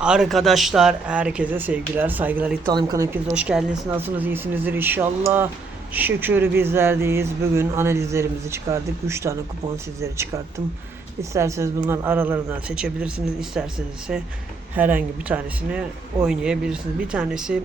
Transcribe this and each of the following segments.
Arkadaşlar herkese sevgiler saygılar. İddialım hepiniz hoş geldiniz. Nasılsınız? İyisinizdir inşallah. Şükür bizlerdeyiz. Bugün analizlerimizi çıkardık. 3 tane kupon sizlere çıkarttım. İsterseniz bunların aralarından seçebilirsiniz. İsterseniz ise herhangi bir tanesini oynayabilirsiniz. Bir tanesi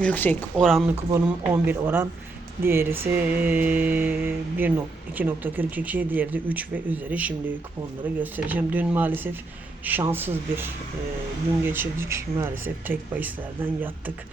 yüksek oranlı kuponum 11 oran. Diğerisi eee, 1.2.42 diğeri de 3 ve üzeri. Şimdi kuponları göstereceğim. Dün maalesef şanssız bir eee, gün geçirdik. Maalesef tek bahislerden yattık.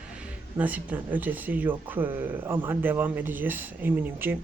Nasipten ötesi yok Eee, ama devam edeceğiz. Eminim ki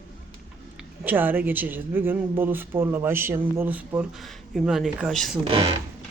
kâra geçeceğiz. Bugün Bolu Spor'la başlayalım. Bolu Spor Ümraniye karşısında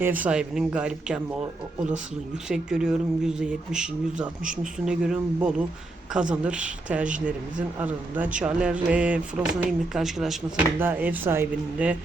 ev sahibinin galip gelme o- olasılığını yüksek görüyorum. %70'in %60'ın üstünde görüyorum. Bolu kazanır tercihlerimizin arasında. Çağlar ve Frosinone karşılaşmasının da ev sahibinin de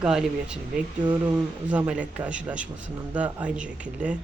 galibiyetini bekliyorum. Zamalek karşılaşmasının da aynı şekilde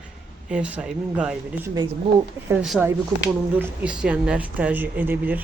ev sahibinin galibiyetini bekliyorum. Bu ev sahibi kuponumdur. İsteyenler tercih edebilir.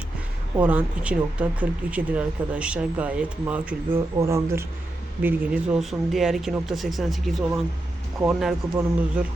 Oran 2.42'dir arkadaşlar. Gayet makul bir orandır. Bilginiz olsun. Diğer 2.88 olan korner kuponumuzdur.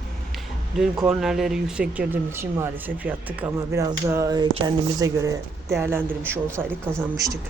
Dün kornerleri yüksek girdiğimiz için maalesef yattık ama biraz da e, kendimize göre değerlendirmiş olsaydık kazanmıştık.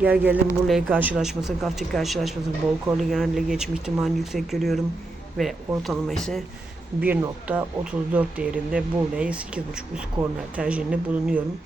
Gel gelin Burley karşılaşması, Kaftik karşılaşması bol korlu genelde geçme ihtimali yüksek görüyorum ve ortalama ise 1.34 değerinde Burley 8.5 üst korner tercihinde bulunuyorum.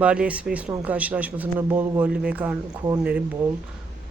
Bali Espriston karşılaşmasında bol gollü ve korneri bol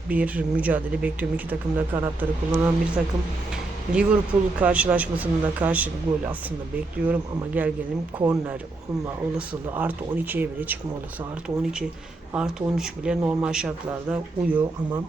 bir mücadele bekliyorum. İki takım da kanatları kullanan bir takım. Liverpool karşılaşmasında karşı gol aslında bekliyorum ama gel gelelim korner olma olasılığı artı 12'ye bile çıkma olasılığı artı 12 artı 13 bile normal şartlarda uyuyor ama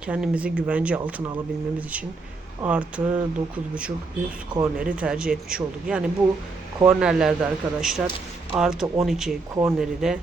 kendimizi güvence altına alabilmemiz için artı 9.5 üst korneri tercih etmiş olduk. Yani bu kornerlerde arkadaşlar artı 12 korneri de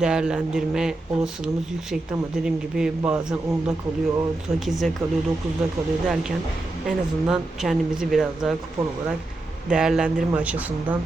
değerlendirme olasılığımız yüksekti ama dediğim gibi bazen 10'da kalıyor, 8'de kalıyor, 9'da kalıyor derken en azından kendimizi biraz daha kupon olarak değerlendirme açısından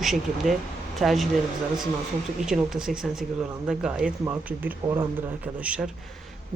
bu şekilde tercihlerimiz arasından soktuk. 2.88 oranda gayet makul bir orandır arkadaşlar.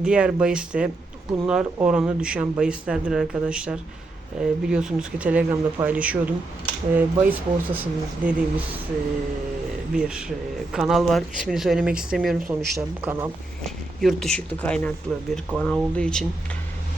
Diğer bahiste bunlar oranı düşen bahislerdir arkadaşlar. Ee, biliyorsunuz ki Telegram'da paylaşıyordum. Ee, bahis borsasının dediğimiz e, bir e, kanal var. İsmini söylemek istemiyorum sonuçta bu kanal yurt dışı kaynaklı bir kanal olduğu için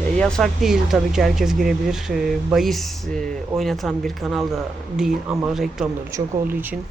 e, yasak değil tabii ki herkes girebilir. E, bahis e, oynatan bir kanal da değil ama reklamları çok olduğu için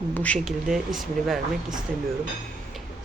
bu şekilde ismini vermek istemiyorum.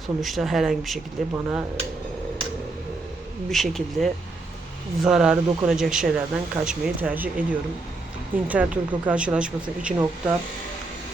Sonuçta herhangi bir şekilde bana bir şekilde zararı dokunacak şeylerden kaçmayı tercih ediyorum. Inter Turku karşılaşması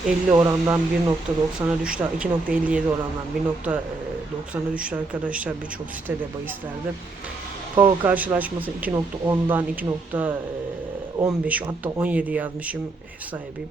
2.50 orandan 1.90'a düştü. 2.57 orandan 1.90'a düştü arkadaşlar birçok sitede bahislerde. Pau karşılaşması 2.10'dan 2.15 hatta 17 yazmışım ev sahibi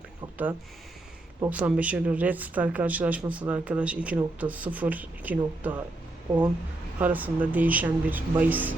1.95'e Red Star karşılaşması da arkadaş 2.0 2.10 arasında değişen bir bahis e,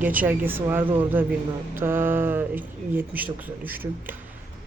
geçergesi vardı orada 1.79'a düştü.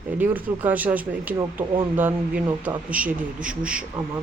E, Liverpool karşılaşma 2.10'dan 1.67'ye düşmüş ama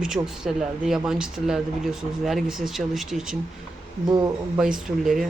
birçok sitelerde, yabancı sitelerde biliyorsunuz vergisiz çalıştığı için bu bahis türleri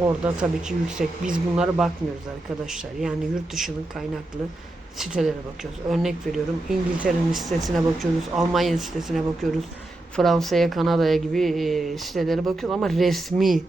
orada tabii ki yüksek. Biz bunlara bakmıyoruz arkadaşlar. Yani yurt dışının kaynaklı sitelere bakıyoruz. Örnek veriyorum İngiltere'nin sitesine bakıyoruz, Almanya'nın sitesine bakıyoruz, Fransa'ya, Kanada'ya gibi e, sitelere bakıyoruz ama resmi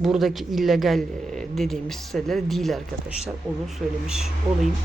buradaki illegal e, dediğimiz siteler değil arkadaşlar. Onu söylemiş olayım.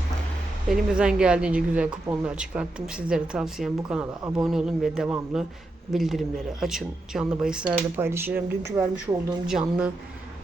Elimizden geldiğince güzel kuponlar çıkarttım. Sizlere tavsiyem bu kanala abone olun ve devamlı bildirimleri açın. Canlı bahislerle paylaşacağım. Dünkü vermiş olduğum canlı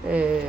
e,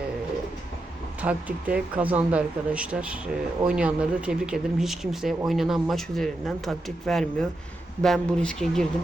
taktikte kazandı arkadaşlar. E, oynayanları da tebrik ederim. Hiç kimse oynanan maç üzerinden taktik vermiyor. Ben bu riske girdim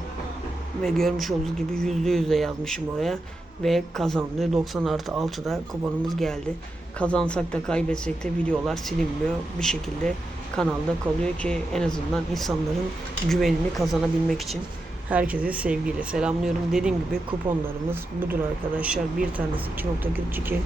ve görmüş olduğunuz gibi %100 de yazmışım oraya ve kazandı. 90 artı 6'da kuponumuz geldi. Kazansak da kaybetsek de videolar silinmiyor. Bir şekilde kanalda kalıyor ki en azından insanların güvenini kazanabilmek için herkese sevgiyle selamlıyorum. Dediğim gibi kuponlarımız budur arkadaşlar. Bir tanesi 2.42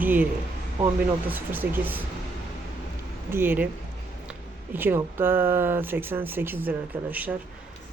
diğeri 11.08 diğeri 2.88'dir arkadaşlar.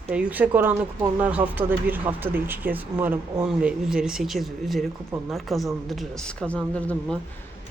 E, yüksek oranlı kuponlar haftada bir, haftada iki kez umarım 10 ve üzeri 8 ve üzeri kuponlar kazandırırız. Kazandırdım mı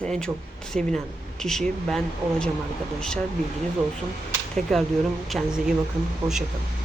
en çok sevinen kişi ben olacağım arkadaşlar. Bilginiz olsun. Tekrar diyorum kendinize iyi bakın. Hoşçakalın.